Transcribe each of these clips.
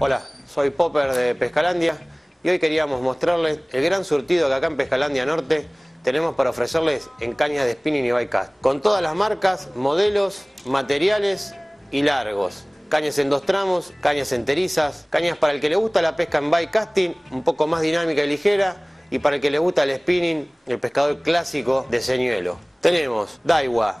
Hola, soy Popper de Pescalandia y hoy queríamos mostrarles el gran surtido que acá en Pescalandia Norte tenemos para ofrecerles en cañas de spinning y bycast. Con todas las marcas, modelos, materiales y largos. Cañas en dos tramos, cañas enterizas, cañas para el que le gusta la pesca en bycasting, un poco más dinámica y ligera, y para el que le gusta el spinning, el pescador clásico de señuelo. Tenemos Daiwa,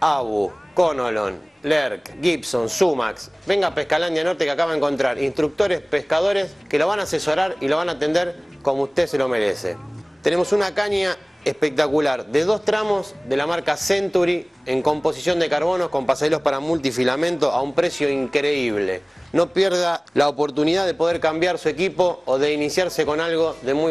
Abu, Conolon, Lerk, Gibson, Sumax. Venga a Pescalandia Norte que acaba de encontrar instructores, pescadores que lo van a asesorar y lo van a atender como usted se lo merece. Tenemos una caña espectacular de dos tramos de la marca Century en composición de carbonos con pasajeros para multifilamento a un precio increíble. No pierda la oportunidad de poder cambiar su equipo o de iniciarse con algo de muy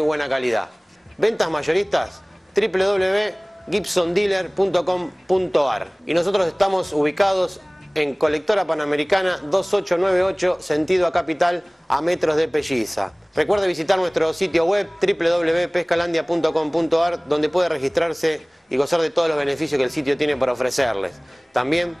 buena calidad. Ventas mayoristas www.gibsondealer.com.ar y nosotros estamos ubicados en Colectora Panamericana 2898, sentido a Capital, a metros de Pelliza. Recuerde visitar nuestro sitio web www.pescalandia.com.ar donde puede registrarse y gozar de todos los beneficios que el sitio tiene para ofrecerles. También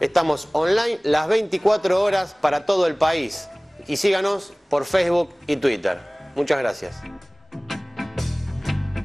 estamos online las 24 horas para todo el país. Y síganos por Facebook y Twitter. Muchas gracias.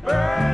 bird.